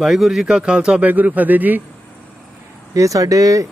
ਵਾਹਿਗੁਰੂ ਜੀ ਕਾ ਖਾਲਸਾ, ਵਾਹਿਗੁਰੂ ਫਤਿਹ ਜੀ। ਇਹ ਸਾਡੇ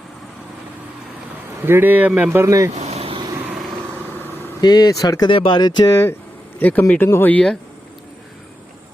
ਜਿਹੜੇ ਮੈਂਬਰ ਨੇ, ਇਹ ਸੜਕ ਦੇ ਬਾਰੇ ਚ ਇੱਕ ਮੀਟਿੰਗ ਹੋਈ ਹੈ।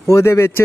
ਉਹਦੇ ਵਿੱਚ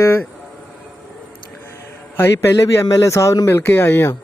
ਅਸੀਂ ਪਹਿਲੇ ਵੀ ਐਮਐਲਏ ਸਾਹਿਬ ਨੂੰ ਮਿਲ ਕੇ ਆਏ ਹਾਂ।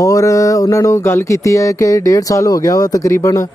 ਔਰ ਉਹਨਾਂ ਨੂੰ ਗੱਲ ਕੀਤੀ ਹੈ ਕਿ ਡੇਢ ਸਾਲ ਹੋ ਗਿਆ ਵਾ ਤਕਰੀਬਨ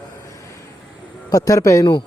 ਪੱਥਰ ਪਏ ਨੂੰ।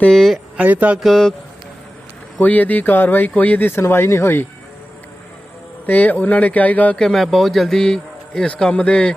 ਤੇ ਅਜੇ ਤੱਕ ਕੋਈ ਇਹਦੀ ਕਾਰਵਾਈ, ਕੋਈ ਇਹਦੀ ਸੁਣਵਾਈ ਨਹੀਂ ਹੋਈ। ਤੇ ਉਹਨਾਂ ਨੇ ਕਿਹਾ ਹੈਗਾ ਕਿ ਮੈਂ ਬਹੁਤ ਜਲਦੀ ਇਸ ਕੰਮ ਦੇ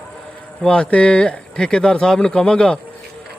ਵਾਸਤੇ ਠੇਕੇਦਾਰ ਸਾਹਿਬ ਨੂੰ ਕਹਾਂਗਾ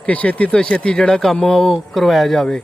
ਕਿ ਛੇਤੀ ਤੋਂ ਛੇਤੀ ਜਿਹੜਾ ਕੰਮ ਆ ਉਹ ਕਰਵਾਇਆ ਜਾਵੇ।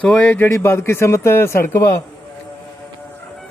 ਸੋ ਇਹ ਜਿਹੜੀ ਬਦਕਿਸਮਤ ਸੜਕ ਵਾ,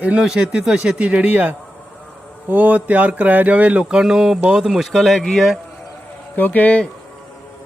ਇਹਨੂੰ ਛੇਤੀ ਤੋਂ ਛੇਤੀ ਜਿਹੜੀ ਆ, ਉਹ ਤਿਆਰ ਕਰਾਇਆ ਜਾਵੇ। ਲੋਕਾਂ ਨੂੰ ਬਹੁਤ ਮੁਸ਼ਕਲ ਹੈਗੀ ਹੈ, ਕਿਉਂਕਿ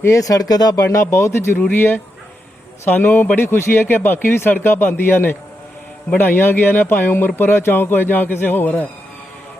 ਇਹ ਸੜਕ ਦਾ ਬਣਨਾ ਬਹੁਤ ਜ਼ਰੂਰੀ ਹੈ। ਸਾਨੂੰ ਬੜੀ ਖੁਸ਼ੀ ਹੈ ਕਿ ਬਾਕੀ ਵੀ ਸੜਕਾਂ ਬਣਦੀਆਂ ਨੇ। ਬਣਾਈਆਂ ਗਈਆਂ ਨੇ, ਭਾਵੇਂ ਉਮਰਪੁਰਾ ਚੌਂਕ ਹੋਏ ਜਾਂ ਕਿਸੇ ਹੋਰ ਹੈ।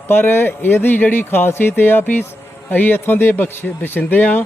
ਪਰ ਇਹਦੀ ਜਿਹੜੀ ਖਾਸੀਅਤ ਇਹ ਆ ਵੀ ਅਸੀਂ ਇੱਥੋਂ ਦੇ ਬਖਸ਼- ਬਸ਼ਿੰਦੇ ਆ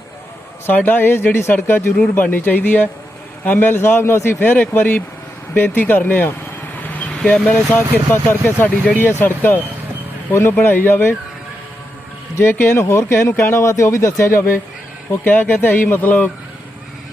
ਸਾਡਾ ਇਹ ਜਿਹੜੀ ਸੜਕ ਆ ਜ਼ਰੂਰ ਬਣਨੀ ਚਾਹੀਦੀ ਹੈ। ਐਮਐਲ ਸਾਹਿਬ ਨੂੰ ਅਸੀਂ ਫਿਰ ਇੱਕ ਵਾਰੀ ਬੇਨਤੀ ਕਰਨੇ ਆ ਕਿ ਐਮਐਲਏ ਸਾਹਿਬ ਕਿਰਪਾ ਕਰਕੇ ਸਾਡੀ ਜਿਹੜੀ ਇਹ ਸੜਕ ਉਹਨੂੰ ਬਣਾਈ ਜਾਵੇ। ਜੇ ਕਿਸੇ ਨੂੰ ਹੋਰ ਕਿਸੇ ਨੂੰ ਕਹਿਣਾ ਵਾ ਤੇ ਉਹ ਵੀ ਦੱਸਿਆ ਜਾਵੇ। ਉਹ ਕਹਿ ਕੇ ਤੇ ਅਸੀਂ ਮਤਲਬ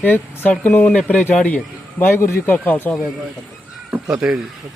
ਇਹ ਸੜਕ ਨੂੰ ਨੇਪਰੇ ਚਾੜੀਏ ਵਾਹਿਗੁਰੂ ਜੀ ਕਾ ਖਾਲਸਾ, ਵਾਹਿਗੁਰੂ ਜੀ ਕੀ ਫਤਿਹ। ਫਤਿਹ ਜੀ।